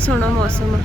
ਬਹੁਤ ਸੋਹਣਾ ਮੌਸਮ ਆ।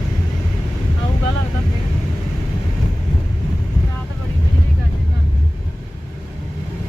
ਆਊਗਾ ਲੱਗਦਾ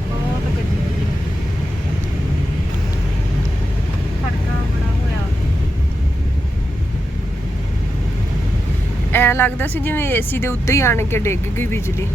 ਬਹੁਤ ਬੜਾ ਹੋਇਆ। ਐ ਲੱਗਦਾ ਸੀ ਜਿਵੇਂ ਏਸੀ ਦੇ ਉੱਤੇ ਹੀ ਆਣ ਕੇ ਡਿੱਗ ਗਈ ਬਿਜਲੀ।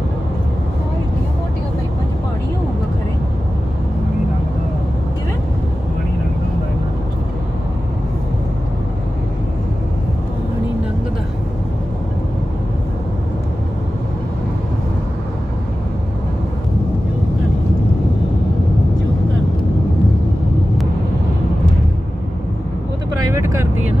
ਪ੍ਰਾਈਵੇਟ ਕਰਦੀ ਹੈ ਨਾ।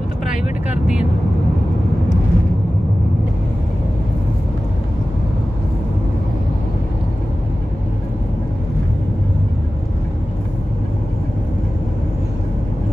ਉਹ ਤਾਂ ਪ੍ਰਾਈਵੇਟ ਕਰਦੀ ਹੈ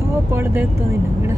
ਉਹ ਪੜ ਦੇ ਤੋਂ ਨਹੀਂ ਲੰਘਣਾ।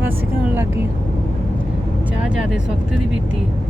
ਬਸ ਕਰਨ ਲੱਗ ਗਈ। ਚਾਹ ਜ਼ਿਆਦਾ ਸਖਤ ਦੀ ਪੀਤੀ ਹੈ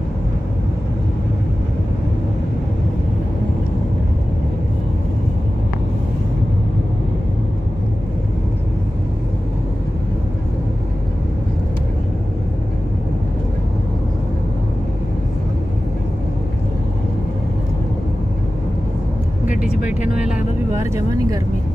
ਬਾਹਰ ਜਮਾ ਨਹੀਂ ਗਰਮੀ।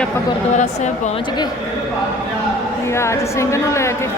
ਆਪਾਂ ਗੁਰਦੁਆਰਾ ਸਾਹਿਬ ਪਹੁੰਚ ਗਏ ਰਾਜ ਸਿੰਘ ਨੂੰ ਲੈ ਕੇ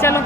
ਚਲੋ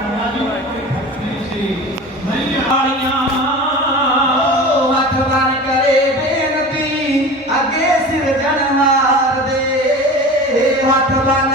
ਅੱਗੇ ਸਿਰਜਣਹਾਰ ਦੇ ਹੱਥ ਬਨ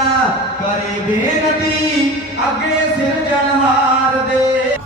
ਕਰੇ ਬੇਨਤੀ, ਅੱਗੇ ਸਿਰਜਣਹਾਰ ਦੇ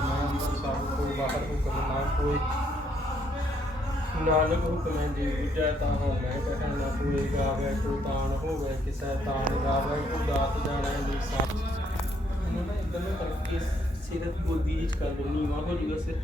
ਨਾਨਕ ਹੁਕਮੈ ਜੀ ਬੁਝੈ ਤਾਂ ਹਉ ਮੈਂ ਕਹਿਣ ਨਾ ਕੋਈ ਗਾਵੇ, ਕੋਈ ਤਾਣ ਹੋਵੇ, ਕਿਸੈ ਤਾਣ ਗਾਵੇ ਕੋ ਦਾਤ ਜਾਣੈ ਜੀ ਸਾਥ। ਇਹਨਾਂ ਨਾ ਇਦਾਂ ਕਰਕੇ ਸਿਰਤ ਗੋਦੀ ਵਿੱਚ ਕਰ ਦੋ ਨੀਵਾ ਹੋ ਜੂਗਾ ਸਿਰ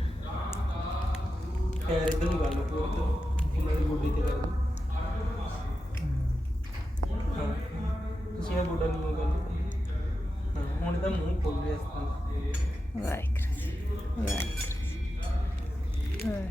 ਖੈਰ ਇਦਾਂ ਨਹੀਂ ਗੱਲ ਕੋ ਇਹਨਾਂ ਦੀ ਗੋਡੀ ਤੇ ਕਰ ਦੋ ਵਾਹਿਗੁਰੂ ਜੀ, ਵਾਹਿਗੁਰੂ ਜੀ, ਵਾਹਿਗੁਰੂ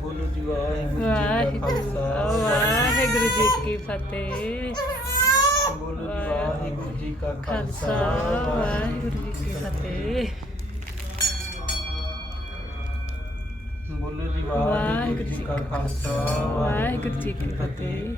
ਬੋਲੋ ਜੀ ਵਾਹਿਗੁਰੂ ਜੀ ਕਾ ਵਾਹਿਗੁਰੂ ਜੀ ਕੀ ਫਤਿਹ। ਬੋਲੋ ਜੀ ਵਾਹਿਗੁਰੂ ਜੀ ਕਾ ਖਾਲਸਾ। ਵਾਹਿਗੁਰੂ ਜੀ ਕੀ ਫਤਿਹ। ਵਾਹਿਗੁਰੂ ਜੀ ਕਾ ਖਾਲਸਾ ਵਾਹਿਗੁਰੂ ਜੀ ਕੀ ਫਤਿਹ।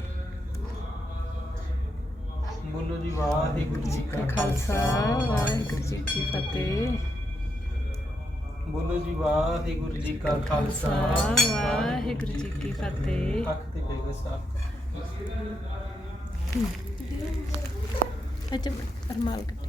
ਬੋਲੋ ਜੀ ਵਾਹਿਗੁਰੂ ਜੀ ਕਾ ਖਾਲਸਾ। ਵਾਹਿਗੁਰੂ ਜੀ ਕੀ ਫਤਿਹ। ਬੋਲੋ ਜੀ ਵਾਹਿਗੁਰੂ ਜੀ ਕਾ ਖਾਲਸਾ। ਖਾਲਸਾ ਵਾਹਿਗੁਰੂ ਜੀ ਕੀ ਫਤਿਹ। ਅੱਖ ਤੇ ਪਏਗਾ ਸਾਫ਼। ਅੱਛਾ ਅਰਮਾਲ ਕੱਟ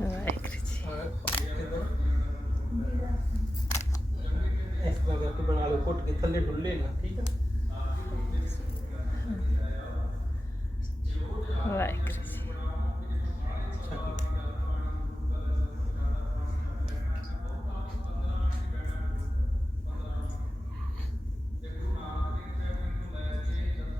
ਵਾਹਿਗੁਰੂ ਜੀ ਇਸ ਤਰ੍ਹਾਂ ਕਰਕੇ ਬਣਾ ਲਓ ਘੁੱਟ ਕੇ ਥੱਲੇ ਡੁੱਲੇ ਨਾ ਠੀਕ ਹੈ ਵਾਹਿਗੁਰੂ ਜੀ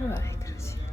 ਵਾਹਿਗੁਰੂ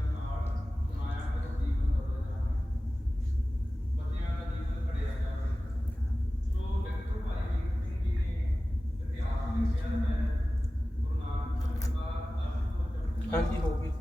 ਹਾਂਜੀ ਹੋ ਗਈ?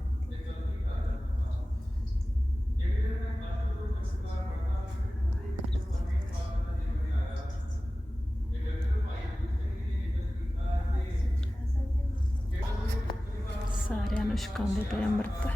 ਸਾਰਿਆਂ ਨੂੰ ਛਕਾਉਂਦੇ ਪਏ ਅੰਮ੍ਰਿਤ।